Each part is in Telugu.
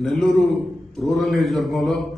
నెల్లూరు రూరల్ నియోజకవర్గంలో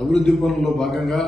అభివృద్ధి పనుల్లో భాగంగా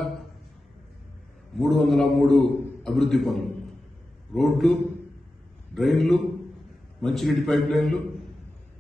మూడు వందల మూడు అభివృద్ధి పనులు. రోడ్లు డ్రైన్లు మంచినీటి పైప్ లైన్లు.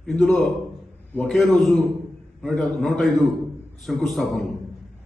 ఇందులో ఒకే రోజు నూట నూట ఐదు శంకుస్థాపనలు.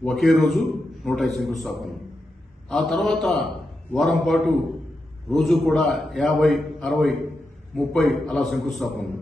ఒకే రోజు నూట ఐదు శంకుస్థాపనలు. ఆ తర్వాత వారం పాటు రోజు కూడా యాభై అరవై ముప్పై అలా శంకుస్థాపనలు.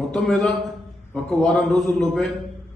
మొత్తం మీద ఒక్క వారం రోజుల్లోపే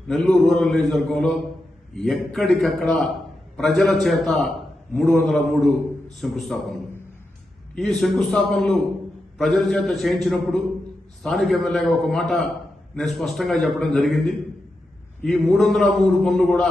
నెల్లూరు రూరల్ నియోజకవర్గంలో ఎక్కడికక్కడ ప్రజల చేత మూడు వందల మూడు శంకుస్థాపనలు. ఈ శంకుస్థాపనలు ప్రజల చేత చేయించినప్పుడు స్థానిక ఎమ్మెల్యేగా ఒక మాట నేను స్పష్టంగా చెప్పడం జరిగింది. ఈ మూడు వందల మూడు పనులు కూడా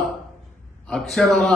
అక్షరాల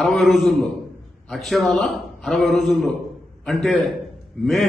అరవై రోజుల్లో అక్షరాల అరవై రోజుల్లో అంటే మే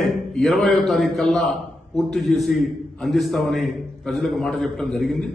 ఇరవయో తారీఖు కల్లా పూర్తి చేసి అందిస్తామని ప్రజలకు మాట చెప్పడం జరిగింది.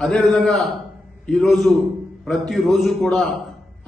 అదేవిధంగా ఈరోజు ప్రతిరోజు కూడా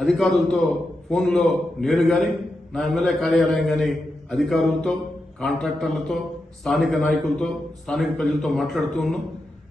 అధికారులతో ఫోన్లో నేను కానీ నా ఎమ్మెల్యే కార్యాలయం కానీ అధికారులతో కాంట్రాక్టర్లతో స్థానిక నాయకులతో స్థానిక ప్రజలతో మాట్లాడుతూ ఉన్నాం.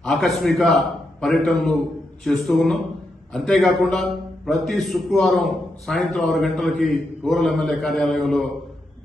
ఆకస్మిక పర్యటనలు చేస్తూ ఉన్నాం. అంతేకాకుండా ప్రతి శుక్రవారం సాయంత్రం ఆరు గంటలకి రూరల్ ఎమ్మెల్యే కార్యాలయంలో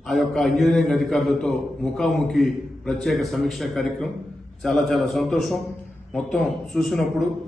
ఆ యొక్క ఇంజనీరింగ్ అధికారులతో ముఖాముఖి ప్రత్యేక సమీక్ష కార్యక్రమం. చాలా చాలా సంతోషం. మొత్తం చూసినప్పుడు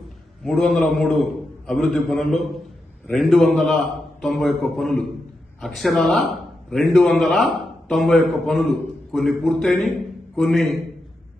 మూడు వందల మూడు అభివృద్ధి పనుల్లో రెండు వందల తొంభై ఒక్క పనులు. అక్షరాల రెండు వందల తొంభై ఒక్క పనులు కొన్ని పూర్తయినాయి కొన్ని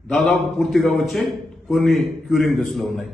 దాదాపు పూర్తిగా వచ్చాయి కొన్ని క్యూరింగ్ దశలో ఉన్నాయి.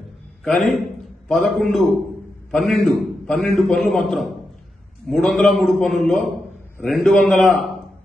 కానీ పదకొండు పన్నెండు పన్నెండు పనులు మాత్రం మూడు వందల మూడు పనుల్లో రెండు వందల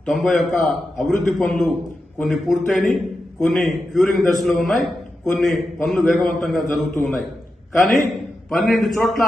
తొంభై ఒక్క అభివృద్ధి పనులు కొన్ని పూర్తయినాయి కొన్ని క్యూరింగ్ దశలో ఉన్నాయి కొన్ని పనులు వేగవంతంగా జరుగుతూ ఉన్నాయి. కానీ పన్నెండు చోట్ల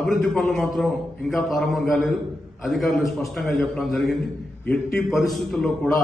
అభివృద్ధి పనులు మాత్రం ఇంకా ప్రారంభం కాలేదు. అధికారులు స్పష్టంగా చెప్పడం జరిగింది. ఎట్టి పరిస్థితుల్లో కూడా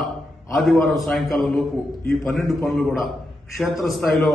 ఆదివారం సాయంకాలం లోపు ఈ పన్నెండు పనులు కూడా క్షేత్రస్థాయిలో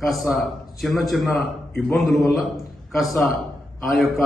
కాస్త చిన్న చిన్న ఇబ్బందుల వల్ల కాస్త ఆ యొక్క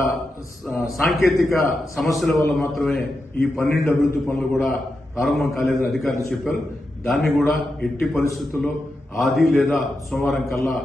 సాంకేతిక సమస్యల వల్ల మాత్రమే ఈ పన్నెండు అభివృద్ధి పనులు కూడా ప్రారంభం కాలేదని అధికారులు చెప్పారు. దాన్ని కూడా ఎట్టి పరిస్థితుల్లో ఆది లేదా సోమవారం కల్లా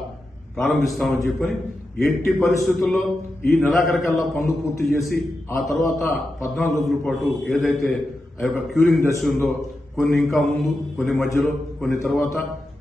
ప్రారంభిస్తామని చెప్పని ఎట్టి పరిస్థితుల్లో ఈ నెలాఖరు కల్లా పనులు పూర్తి చేసి ఆ తర్వాత పద్నాలుగు రోజుల పాటు ఏదైతే ఆ యొక్క క్యూరింగ్ దశ ఉందో కొన్ని ఇంకా ముందు కొన్ని మధ్యలో కొన్ని తర్వాత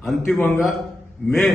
అంతిమంగా మే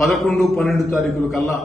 పదకొండు పన్నెండు తారీఖుల కల్లా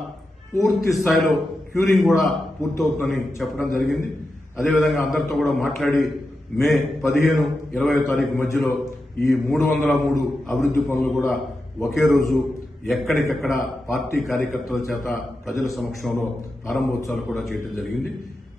పూర్తి స్థాయిలో క్యూరింగ్ కూడా పూర్తవుతుందని చెప్పడం జరిగింది. అదేవిధంగా అందరితో కూడా మాట్లాడి మే పదిహేను ఇరవై తారీఖు మధ్యలో ఈ మూడు వందల మూడు అభివృద్ధి పనులు కూడా ఒకే రోజు ఎక్కడికక్కడ పార్టీ కార్యకర్తల చేత ప్రజల సమక్షంలో ప్రారంభోత్సవాలు కూడా చేయడం జరిగింది.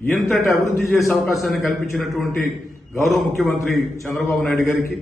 ఇంతటి అభివృద్ధి చేసే అవకాశాన్ని కల్పించినటువంటి గౌరవ ముఖ్యమంత్రి చంద్రబాబు నాయుడు గారికి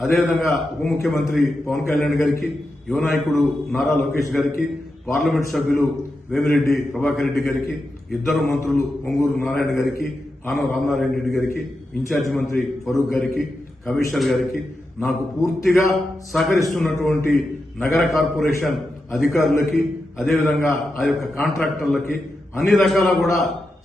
అదేవిధంగా ఉప ముఖ్యమంత్రి పవన్ కళ్యాణ్ గారికి యువ నాయకుడు నారా లోకేష్ గారికి పార్లమెంట్ సభ్యులు వేమిరెడ్డి ప్రభాకర్ రెడ్డి గారికి ఇద్దరు మంత్రులు పొంగూరు నారాయణ గారికి ఆనం రామనారాయణ రెడ్డి గారికి ఇన్ఛార్జి మంత్రి ఫరూక్ గారికి కమిషనర్ గారికి నాకు పూర్తిగా సహకరిస్తున్నటువంటి నగర కార్పొరేషన్ అధికారులకి అదేవిధంగా ఆ యొక్క కాంట్రాక్టర్లకి అన్ని రకాల కూడా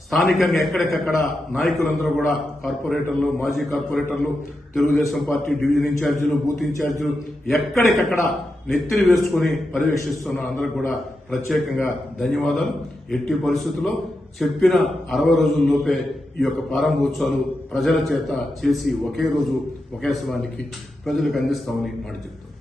స్థానికంగా ఎక్కడికక్కడ నాయకులందరూ కూడా కార్పొరేటర్లు మాజీ కార్పొరేటర్లు తెలుగుదేశం పార్టీ డివిజన్ ఇన్ఛార్జీలు బూత్ ఇన్ఛార్జీలు ఎక్కడికక్కడ నెత్తిని వేసుకుని పర్యవేక్షిస్తున్న అందరికి కూడా ప్రత్యేకంగా ధన్యవాదాలు. ఎట్టి పరిస్థితుల్లో చెప్పిన అరవై రోజుల్లోపే ఈ యొక్క ప్రారంభోత్సవాలు ప్రజల చేత చేసి ఒకే రోజు ఒకే సమయానికి ప్రజలకు అందిస్తామని మాట చెప్తాం.